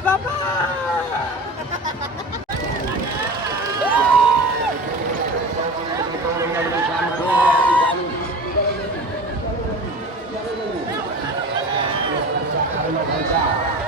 বাবা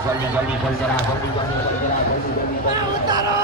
জলদি জলদি জলদি না জলদি জলদি জলদি না জলদি জলদি উতারো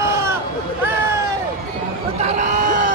উতারো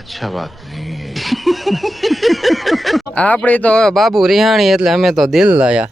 અચ્છા વાત નહીં આપણી તો બાબુ રિહાણી એટલે અમે તો દિલ લાયા.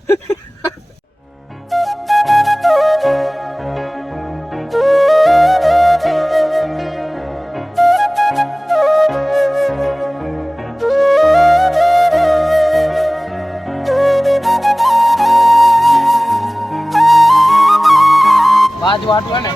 બાજુ હોય ને.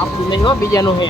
આપણું નહીં હોય બીજાનું હે.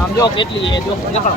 આમ જો કેટલી હે જો દેખાડો.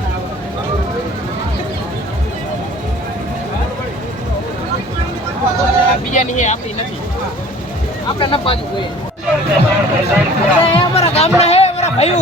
બીજાની હે આપણી નથી. આપણે ન બાજુ જોઈએ. અમારા ગામના હે અમારા ભાઈઓ.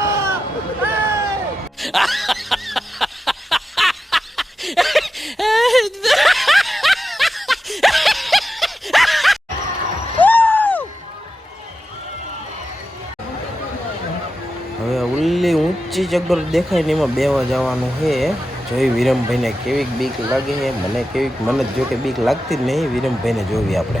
હવે ઉલ્લી ઊંચી ચગર દેખાય ને એમાં બેવા જવાનું છે જોઈ વિરમભાઈને કેવીક બીક લાગે છે મને કેવીક મને જ કે બીક લાગતી જ નહીં. વિરમભાઈને જોવી આપણે.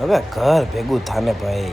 હવે ઘર ભેગું થાને ભાઈ.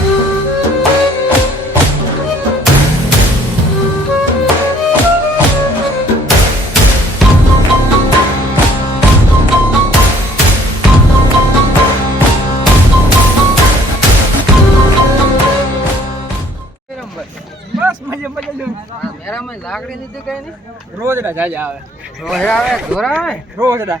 મેરામાં લાકડી નથી કઈ નહીં? રોજ ના જાજા આવે. રોજ આવે? ઘોરા આવે? રોજ ના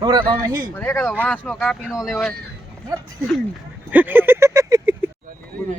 રોજ તો અમે હી. પણ એકાદો વાંસ નો કાપી નો લેવાય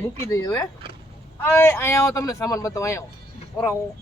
મૂકી દઈએ હવે. આય અહીંયા આવો તમને સામાન બતાવો અહીંયા આવો. ઓરાવો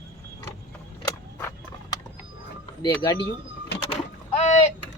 બે ગાડીઓ.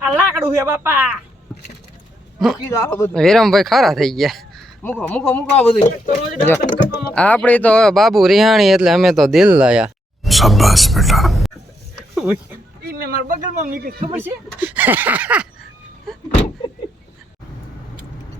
આ લાકડું છે બાપા. મૂકી દો આ બધું. વિરમભાઈ ખારા થઈ ગયા. મૂકો મૂકો મૂકો આ બધું. આપણે તો બાબુ રિહાણી એટલે અમે તો દિલ લાયા. શાબાશ બેટા. ઈ મે માર બગલમાં નીકળી ખબર છે?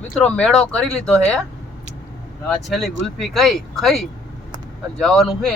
મિત્રો મેળો કરી લીધો હે. આ છેલ્લી ગુલ્ફી કઈ ખઈ અને જવાનું હે.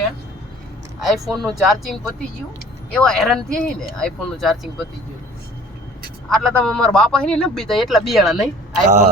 આઈફોનનું ચાર્જિંગ પતી ગયું. એવા હેરાન થઈ ને આઈફોનનું ચાર્જિંગ પતી ગયું. આટલા તમે મારા બાપા ને બીતા એટલા બિયાણા નહીં. આઈફોન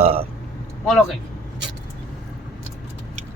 બોલો કઈ.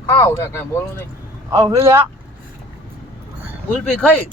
ખાવ હે કઈ બોલું નહીં. આવ હેલા ગુલ્ફી ખાઈ.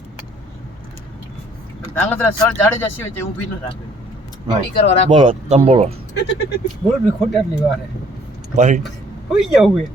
ધાંગધ્રા સળ જાડેજા સિવાય તે ઊભી ન રાખે. પીટી કરવા રાખો. બોલો તમે બોલો. બોલ બી ખોટાટલી વારે ભાઈ. હોઈ જાવ હે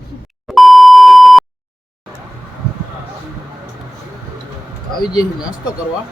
આવી જઈએ નાસ્તો કરવા.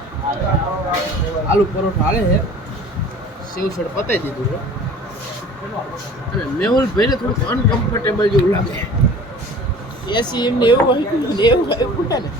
આલુ પરોઠા હાલે છે. સેવસડ પતાઈ દીધું છે. અને મેહુલ ભાઈને થોડુંક અનકમ્ફર્ટેબલ જેવું લાગે. એસી એમને એવું આવ્યું ને એવું આવ્યું છે ને.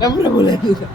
કમરે બોલાવી દીધા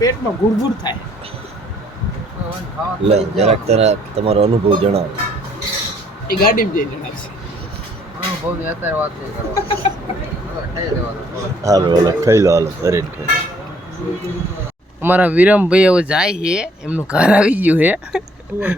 પેટમાં ગુડગુડ થાય. લે જરાક તારા તમારો અનુભવ જણાવો. એ ગાડીમાં જઈને લાગશે બહુ અત્યારે વાત નહીં કરવા હાલો હાલો ખાઈ લો. હાલો ઘરે અમારા વિરમભાઈ હવે જાય છે એમનું ઘર આવી ગયું છે.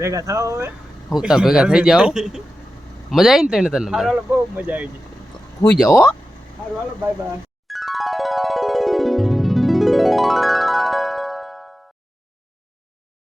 ભેગા થાવ હવે. હું ભેગા થઈ જાઓ મજા આવી ને તને તને બહુ મજા આવી ગઈ. જાઓ બાય બાય